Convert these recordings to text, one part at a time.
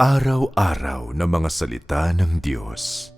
Pang-araw-araw na mga salita ng Diyos.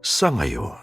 Sa ngayon,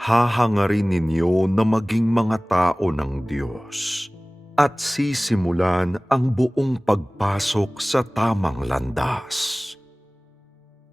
hahangarin ninyo na maging mga tao ng Diyos at sisimulan ang buong pagpasok sa tamang landas.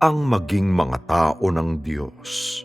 Ang maging mga tao ng Diyos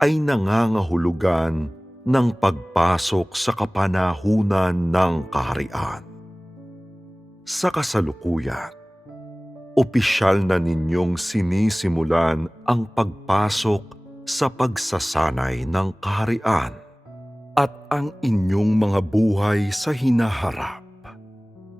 ay nangangahulugan ng pagpasok sa kapanahunan ng kaharian. Sa kasalukuyan, opisyal na ninyong sinisimulan ang pagpasok sa pagsasanay ng kaharian at ang inyong mga buhay sa hinaharap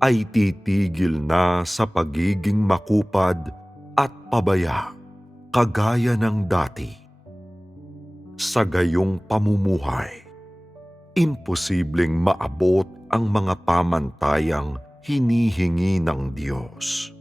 ay titigil na sa pagiging makupad at pabaya kagaya ng dati. Sa gayong pamumuhay, imposibleng maabot ang mga pamantayang hinihingi ng Diyos.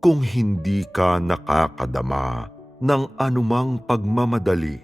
Kung hindi ka nakakadama ng anumang pagmamadali,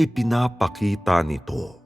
ipinapakita nito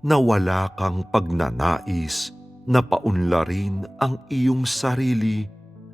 na wala kang pagnanais na paunlarin ang iyong sarili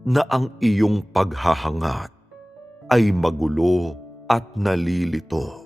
na ang iyong paghahangat ay magulo at nalilito.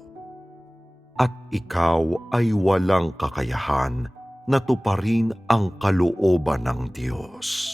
At ikaw ay walang kakayahan na tuparin ang kalooban ng Diyos.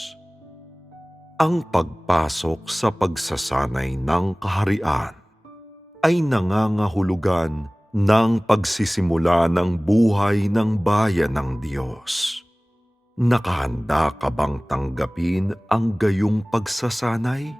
Ang pagpasok sa pagsasanay ng kaharian ay nangangahulugan ng pagsisimula ng buhay ng bayan ng Diyos. Nakahanda ka bang tanggapin ang gayong pagsasanay?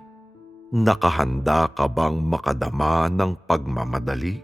Nakahanda ka bang makadama ng pagmamadali?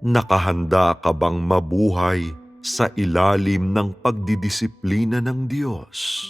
Nakahanda ka bang mabuhay sa ilalim ng pagdidisiplina ng Diyos?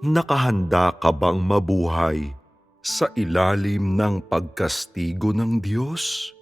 Nakahanda ka bang mabuhay sa ilalim ng pagkastigo ng Diyos?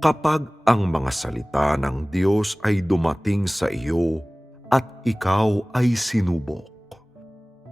Kapag ang mga salita ng Diyos ay dumating sa iyo at ikaw ay sinubok,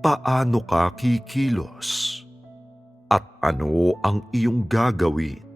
paano ka kikilos? At ano ang iyong gagawin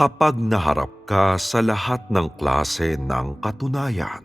kapag naharap ka sa lahat ng klase ng katunayan.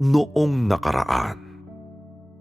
Noong nakaraan,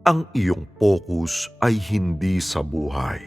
ang iyong focus ay hindi sa buhay.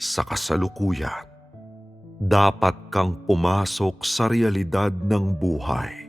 Sa kasalukuyan, dapat kang pumasok sa realidad ng buhay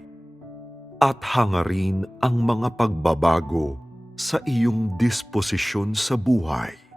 at hangarin ang mga pagbabago sa iyong disposisyon sa buhay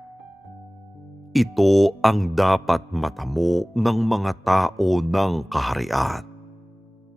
ito ang dapat matamo ng mga tao ng kaharian.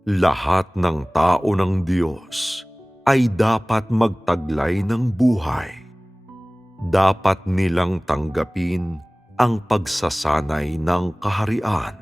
Lahat ng tao ng Diyos ay dapat magtaglay ng buhay. Dapat nilang tanggapin ang pagsasanay ng kaharian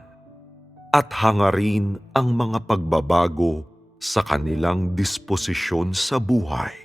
at hangarin ang mga pagbabago sa kanilang disposisyon sa buhay.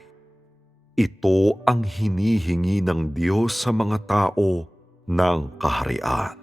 Ito ang hinihingi ng Diyos sa mga tao ng kaharian.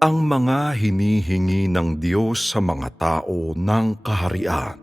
Ang mga hinihingi ng Diyos sa mga tao ng kaharian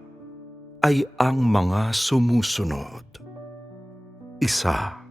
ay ang mga sumusunod. Isa,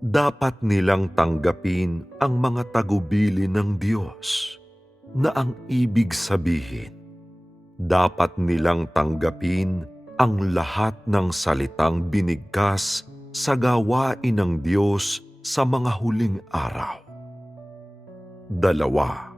dapat nilang tanggapin ang mga tagubili ng Diyos na ang ibig sabihin, dapat nilang tanggapin ang lahat ng salitang binigkas sa gawain ng Diyos sa mga huling araw. Dalawa,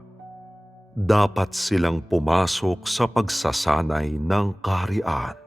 dapat silang pumasok sa pagsasanay ng kaharian.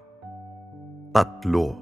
Tatlo,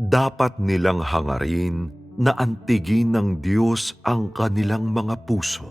dapat nilang hangarin na antigin ng Diyos ang kanilang mga puso.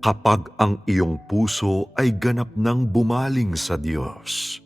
Kapag ang iyong puso ay ganap ng bumaling sa Diyos,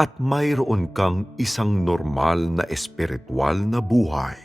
at mayroon kang isang normal na espiritual na buhay.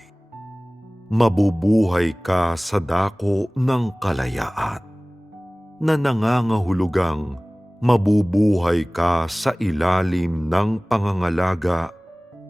Mabubuhay ka sa dako ng kalayaan na nangangahulugang mabubuhay ka sa ilalim ng pangangalaga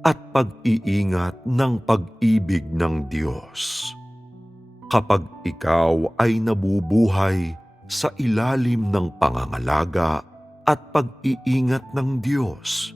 at pag-iingat ng pag-ibig ng Diyos. Kapag ikaw ay nabubuhay sa ilalim ng pangangalaga at pag-iingat ng Diyos,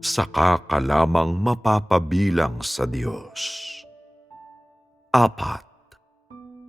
saka ka lamang mapapabilang sa Diyos. Apat,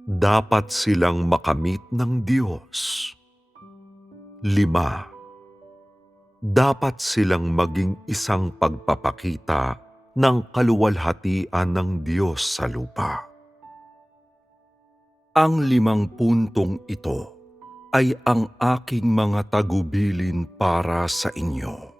dapat silang makamit ng Diyos. Lima, dapat silang maging isang pagpapakita ng kaluwalhatian ng Diyos sa lupa. Ang limang puntong ito ay ang aking mga tagubilin para sa inyo.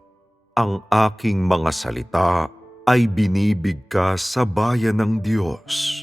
Ang aking mga salita ay binibigkas sa bayan ng Diyos.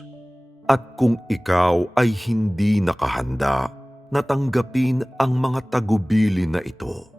At kung ikaw ay hindi nakahanda na tanggapin ang mga tagubilin na ito,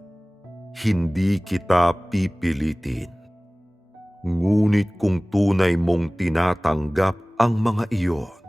hindi kita pipilitin. Ngunit kung tunay mong tinatanggap ang mga iyon,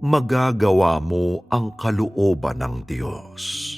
magagawa mo ang kalooban ng Diyos.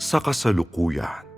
Sa kasalukuyan,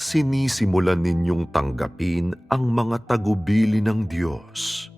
sinisimulan ninyong tanggapin ang mga tagubili ng Diyos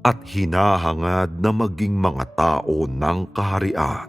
at hinahangad na maging mga tao ng kaharian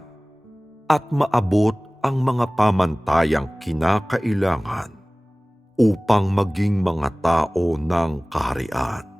at maabot ang mga pamantayang kinakailangan upang maging mga tao ng kaharian.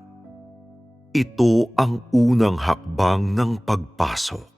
Ito ang unang hakbang ng pagpasok.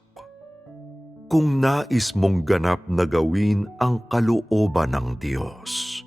Kung nais mong ganap na gawin ang kalooban ng Diyos,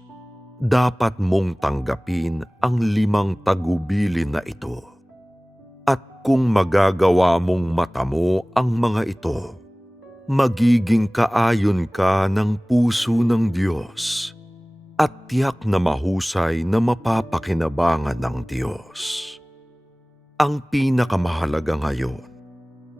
dapat mong tanggapin ang limang tagubilin na ito. At kung magagawa mong matamo ang mga ito, magiging kaayon ka ng puso ng Diyos at tiyak na mahusay na mapapakinabangan ng Diyos. Ang pinakamahalaga ngayon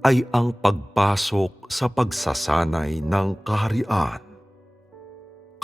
ay ang pagpasok sa pagsasanay ng kaharian.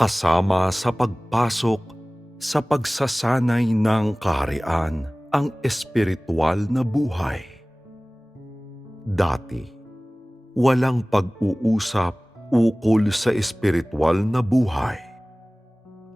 Kasama sa pagpasok sa pagsasanay ng kaharian ang espiritual na buhay. Dati, walang pag-uusap ukol sa espiritual na buhay.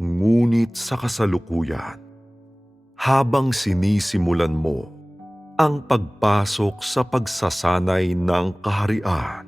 Ngunit sa kasalukuyan, habang sinisimulan mo ang pagpasok sa pagsasanay ng kaharian,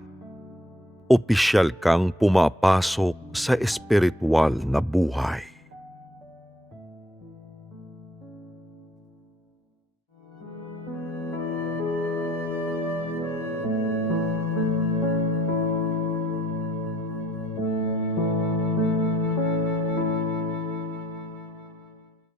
opisyal kang pumapasok sa espiritual na buhay.